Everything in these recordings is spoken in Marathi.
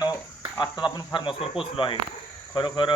आत्ताच आपण फार्मसवर पोहोचलो आहे. खरोखर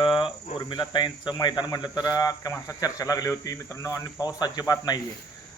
उर्मिला ताईंचं मैदान म्हटलं तर अख्ख्या महाराष्ट्रात चर्चा लागली होती. मित्रांनो आणि पाऊस अजिबात नाही आहे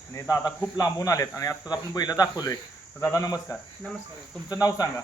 आणि दादा खूप लांबून आलेत आणि आत्ताच आपण बैल दाखवलोय. तर दादा नमस्कार. नमस्कार. तुमचं नाव सांगा.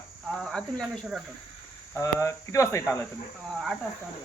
अतुल ज्ञानेश्वर राठोड किती वाजता इथं आलाय तुम्ही? आठ वाजता आलो.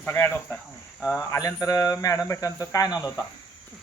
सकाळी आठ वाजता. अ, आल्यानंतर मॅडम भेटल्यानंतर काय आनंद होता?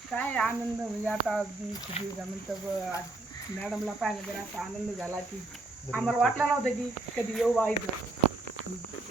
काय आनंद? म्हणजे आता मॅडमला पाहिलं तर असा आनंद झाला की आम्हाला वाटलं नव्हतं की कधी येऊ बा इथं.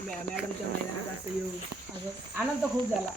मॅ- मॅडमच्या मैदानात असं येऊ. असं आनंद खूप झाला.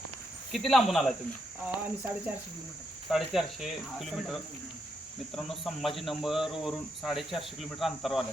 किती लांबून आलाय तुम्ही? अं, आणि साडेचारशे किलोमीटर. साडेचारशे किलोमीटर. मित्रांनो संभाजी नंबरवरून साडेचारशे किलोमीटर अंतरावर आलं.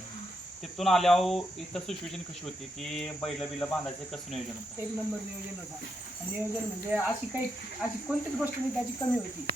तिथून आल्यावर इथं सिच्युएशन कशी होती की बैल बिल बांधायचं कसं नियोजन होतं? एक नंबर नियोजन होता. नियोजन म्हणजे अशी काही अशी कोणतीच गोष्ट नाही त्याची कमी होती.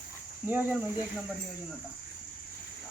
नियोजन म्हणजे एक नंबर नियोजन होता.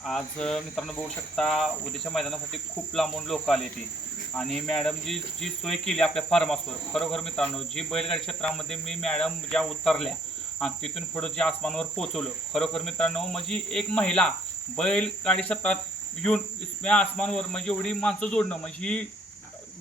आज मित्रांनो बघू शकता उद्याच्या मैदानासाठी खूप लांबून लोक आले ते. आणि मॅडम जी जी सोय केली आपल्या फार्म हाऊसवर खरोखर मित्रांनो जी बैलगाडी क्षेत्रामध्ये मी मॅडम ज्या उतरल्या आणि तिथून पुढं जे आसमानवर पोचवलं खरोखर मित्रांनो म्हणजे एक महिला बैलगाडी क्षेत्रात येऊन या आसमानवर म्हणजे एवढी माणसं जोडणं म्हणजे ही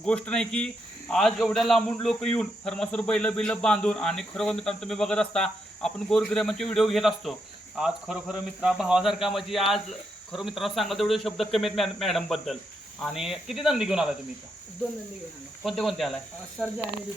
गोष्ट नाही की आज एवढ्या लांबून लोक येऊन थर्मासवर बैल बिल बांधून आणि खरोखर मित्रांनो तुम्ही बघत असता आपण गोरगिरामाचे व्हिडिओ घेत असतो. आज खरोखर मित्रा भावासारखा म्हणजे आज खरं मित्रांनो सांगा तेवढे शब्द कमी आहेत मॅ- मॅडमबद्दल. आणि किती नंदी घेऊन आला तुम्ही इथं? दोन नंदी घेऊन आलो. कोणते कोणते आलाय? अं, सर्जा आणि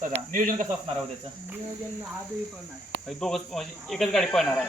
सदा नियोजन कसं असणार आहे त्याचं? नियोजन हा पण आहे. म्हणजे दोघं म्हणजे एकच गाडी पळणार आहे.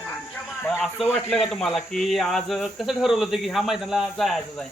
मग असं वाटलं का तुम्हाला की आज कसं ठरवलं होतं की ह्या मैदानाला जायचं आहे?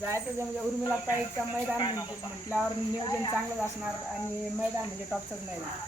जायचं म्हणजे उर्मिला ताईचं मैदान म्हणजे म्हटल्यावर नियोजन चांगलंच असणार आणि मैदान म्हणजे टॉपचंच मैदान.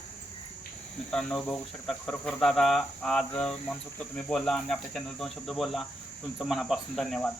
मित्रांनो बघू शकता खरोखर दादा आज मनसोक्त तुम्ही बोलला आणि आपल्या चॅनल दोन शब्द बोलला. तुमचं मनापासून धन्यवाद.